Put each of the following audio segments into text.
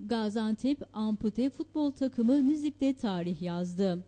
Gaziantep Ampute futbol takımı Nizip'te tarih yazdı.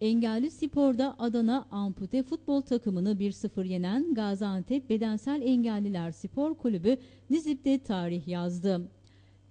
Engelli Spor'da Adana Ampute futbol takımını 1-0 yenen Gaziantep Bedensel Engelliler Spor Kulübü Nizip'te tarih yazdı.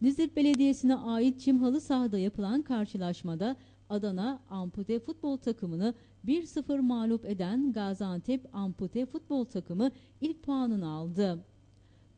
Nizip Belediyesi'ne ait çim halı sahada yapılan karşılaşmada Adana Ampute futbol takımını 1-0 mağlup eden Gaziantep Ampute futbol takımı ilk puanını aldı.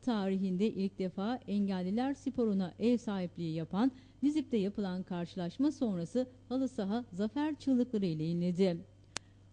Tarihinde ilk defa engelliler sporuna ev sahipliği yapan Nizip'te yapılan karşılaşma sonrası halı saha zafer çığlıkları ile inledi.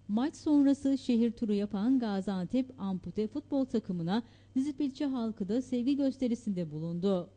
Maç sonrası şehir turu yapan Gaziantep Ampute futbol takımına Nizip ilçe halkı da sevgi gösterisinde bulundu.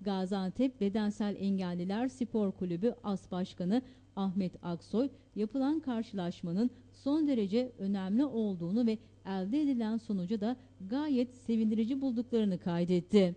Gaziantep Bedensel Engelliler Spor Kulübü As Başkanı Ahmet Aksoy yapılan karşılaşmanın son derece önemli olduğunu ve elde edilen sonucu da gayet sevindirici bulduklarını kaydetti.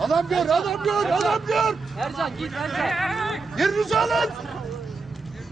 Adam gör, adam gör, adam gör. Ercan git Ercan. Yerinizi alın.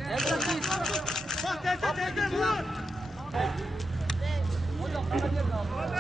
Ercan git.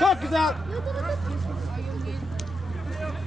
Çok güzel.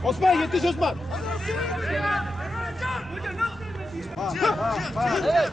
Osman yetiş Osman. Evet.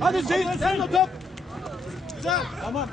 Hadi Seyit sen de top. Güzel. Tamam.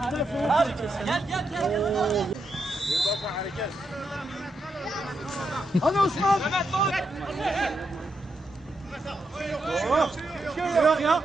Gel gel gel. Hadi Osman. Evet doğru. Yok ya.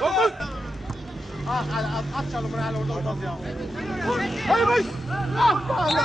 Dokuz. Ah, at, at çalımını hala orada olmaz ya. Hayır hayır. Ah, Allah.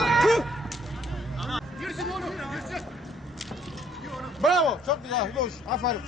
Bravo, çok güzel, hoş, aferin.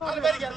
Hadi beri gel.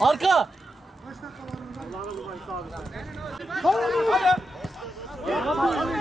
Arka. Hadi.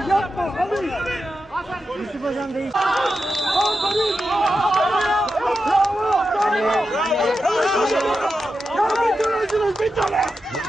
Yapma, hadi. Yusuf hocam değil.